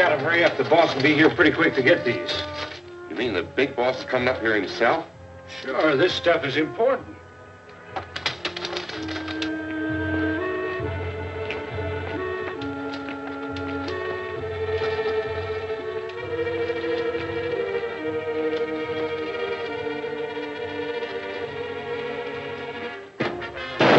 Gotta hurry up. The boss will be here pretty quick to get these. You mean the big boss is coming up here himself? Sure, this stuff is important.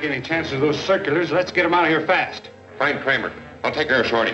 Take any chances with those circulars. Let's get them out of here fast. Find Kramer. I'll take care of Shorty.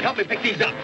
Help me pick these up.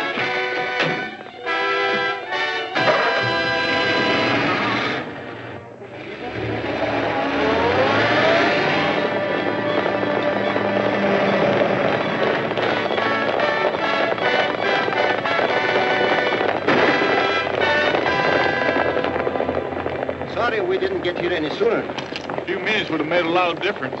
Sorry we didn't get here any sooner. A few minutes would have made a lot of difference.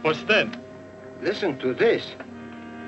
What's that? Listen to this.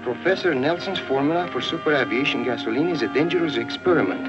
Professor Nelson's formula for super aviation gasoline is a dangerous experiment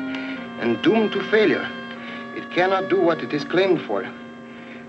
and doomed to failure. It cannot do what it is claimed for.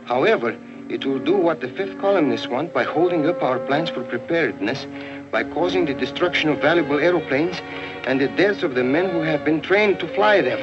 However, it will do what the fifth columnists want by holding up our plans for preparedness, by causing the destruction of valuable aeroplanes and the deaths of the men who have been trained to fly them.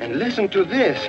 And listen to this.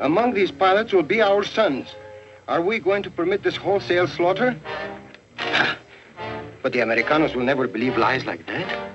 Among these pilots will be our sons. Are we going to permit this wholesale slaughter? But the Americanos will never believe lies like that.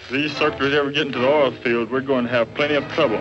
If these circulars ever get into the oil field, we're going to have plenty of trouble.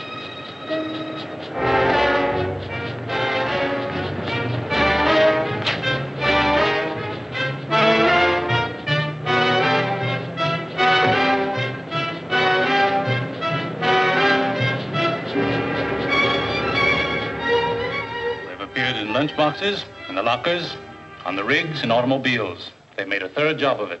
Lunchboxes, in the lockers, on the rigs, and automobiles. They've made a thorough job of it.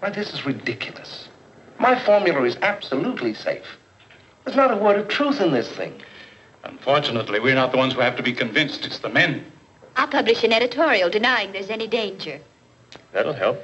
Why, this is ridiculous. My formula is absolutely safe. There's not a word of truth in this thing. Unfortunately, we're not the ones who have to be convinced. It's the men. I'll publish an editorial denying there's any danger. That'll help.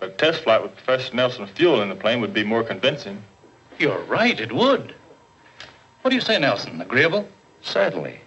A test flight with Professor Nelson fuel in the plane would be more convincing. You're right, it would. What do you say, Nelson? Agreeable? Certainly.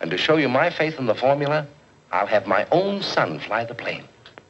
And to show you my faith in the formula, I'll have my own son fly the plane.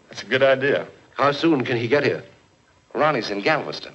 That's a good idea. How soon can he get here? Ronnie's in Galveston.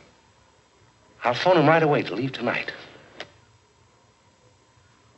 I'll phone him right away to leave tonight.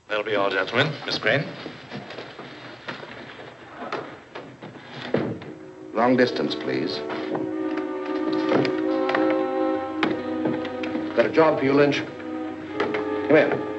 That'll be all, gentlemen. Miss Crane? Long distance, please. Got a job for you, Lynch. Come here.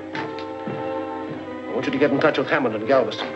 I want you to get in touch with Hammond in Galveston.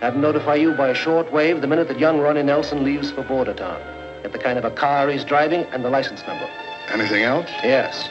Have him notify you by a short wave the minute that young Ronnie Nelson leaves for Border Town. Get the kind of a car he's driving and the license number. Anything else? Yes.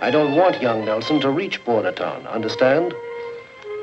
I don't want young Nelson to reach Border Town. Understand?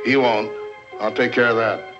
He won't. I'll take care of that.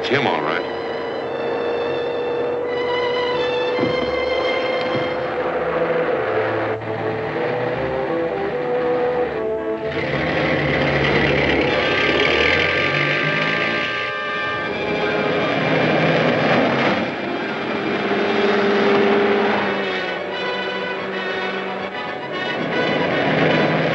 It's him, all right.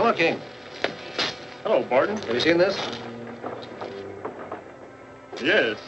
Hello, King. Hello, Barton. Have you seen this? Yes.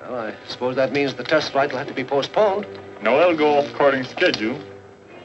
Well, I suppose that means the test flight will have to be postponed. No, it'll go off according to schedule.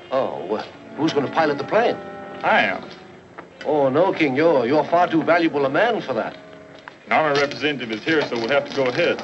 Oh, well, who's going to pilot the plane? I am. Oh, no, King. You're, you're far too valuable a man for that. An army representative is here, so we'll have to go ahead.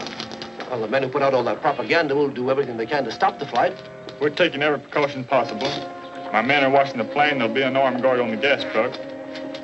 Well, the men who put out all that propaganda will do everything they can to stop the flight. We're taking every precaution possible. My men are watching the plane. There'll be an armed guard on the gas truck.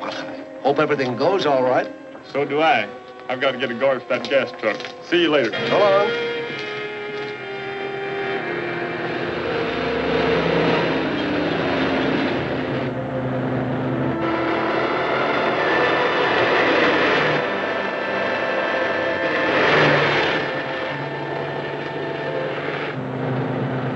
Well, I hope everything goes all right. So do I. I've got to get a guard for that gas truck. See you later. So long.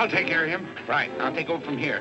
I'll take care of him. Right, I'll take over from here.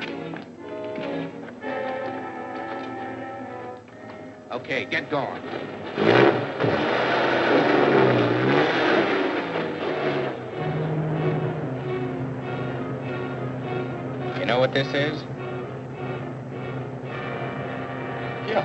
Okay, get going. You know what this is? Yeah.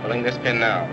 Pulling this pin now.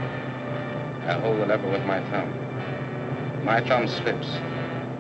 I'll hold the lever with my thumb. My thumb slips.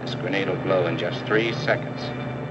This grenade will blow in just three seconds.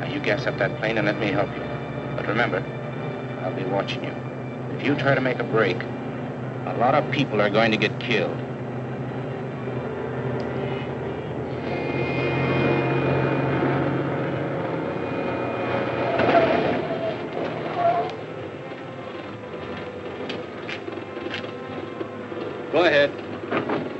Now you gas up that plane and let me help you. But remember, I'll be watching you. If you try to make a break, a lot of people are going to get killed.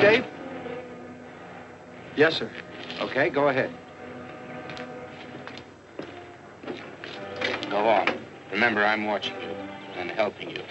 Dave? Yes, sir. Okay, go ahead. Go on. Remember, I'm watching you and helping you.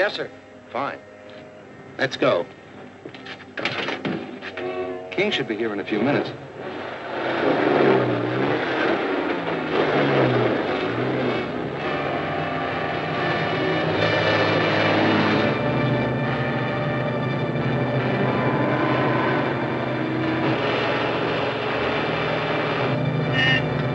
Yes, sir. Fine. Let's go. King should be here in a few minutes.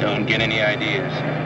Don't get any ideas.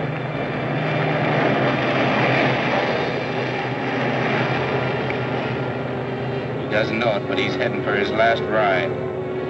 Doesn't know it, but he's heading for his last ride.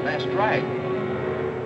Last ride.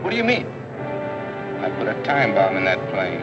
What do you mean? I put a time bomb in that plane.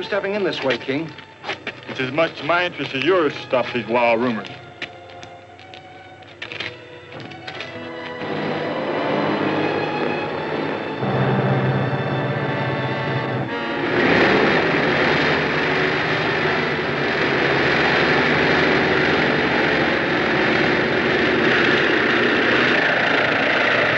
You stepping in this way, King. It's as much my interest as yours to stop these wild rumors.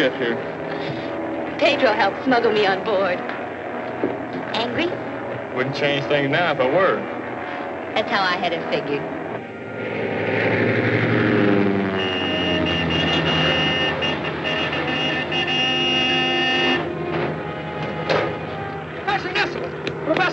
Get here? Pedro helped smuggle me on board. Angry? Wouldn't change things now if I were. That's how I had it figured.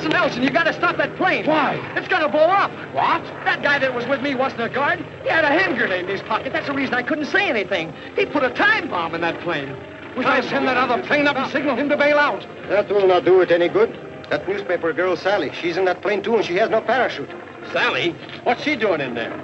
Professor Nelson, you gotta stop that plane. Why? It's gonna blow up. What? That guy that was with me wasn't a guard. He had a hand grenade in his pocket. That's the reason I couldn't say anything. He put a time bomb in that plane. We Try gotta send that other plane up and signal him to bail out. That will not do it any good. That newspaper girl, Sally, she's in that plane too, and she has no parachute. Sally? What's she doing in there?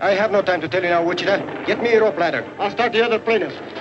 I have no time to tell you now, Wichita. Get me a rope ladder. I'll start the other plane Pedro.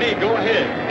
Me. Go ahead.